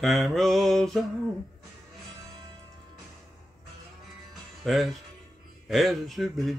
Time rolls on as as it should be.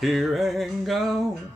Here and gone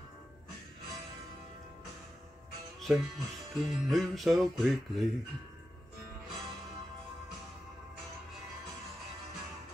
seems to move so quickly.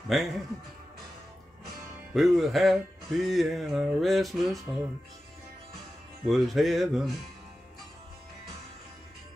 Man, we were happy and our restless hearts was heaven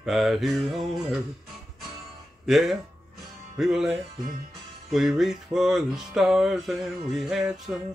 right here on earth. Yeah, we were laughing. We reached for the stars and we had some.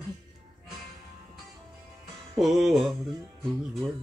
Oh, what it was worth.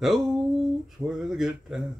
Those were the good times.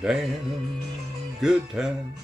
Damn good times.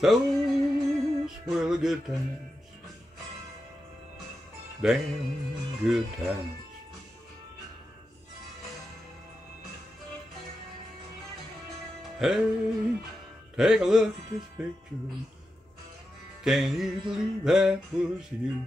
Those were the good times. Damn good times. Hey, take a look at this picture. Can you believe that was you?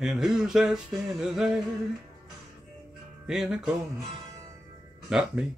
And who's that standing there in the corner? Not me.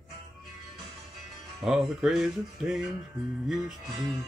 All the crazy things we used to do.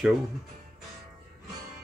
Sure,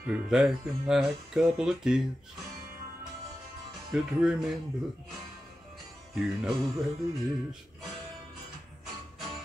we was acting like a couple of kids. Good to remember, you know that it is.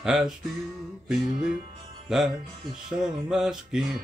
I still feel it like the sun on my skin.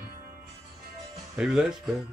Maybe that's better.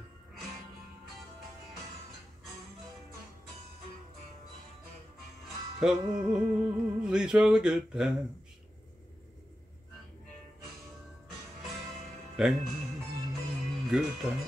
Cause these are the good times. Damn good times.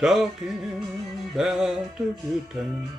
Talking about the good times.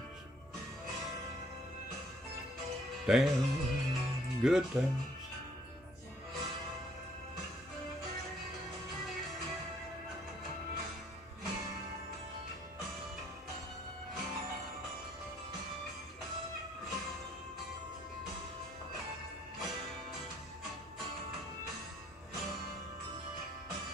Damn good times.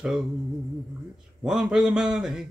So it's one for the money,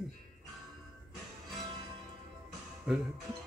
but it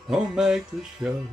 won't make the show.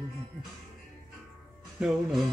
No, no.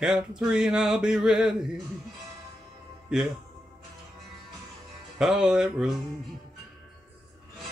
Count to three and I'll be ready. Yeah. Follow that road.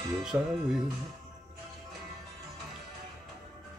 Yes, I will.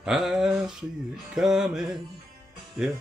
I see it coming. Yeah,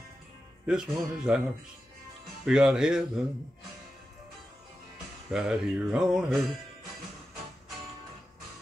this one is ours. We got heaven right here on earth.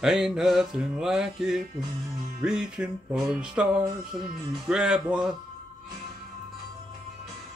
Ain't nothing like it when you're reaching for the stars and you grab one.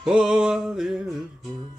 Oh, what it is worth.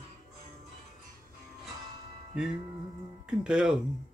You can tell them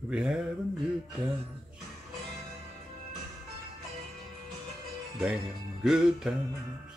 we'll be having good times. Damn good times.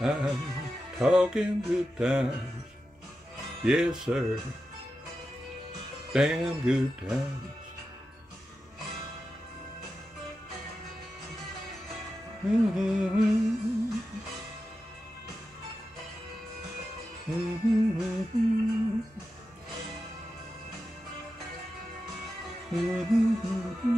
I'm talking good times. Yes, sir. Damn good times. Mm-hmm.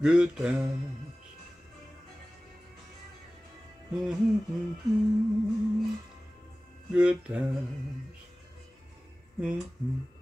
Good times. Mm-hmm. Good times. Mm-hmm.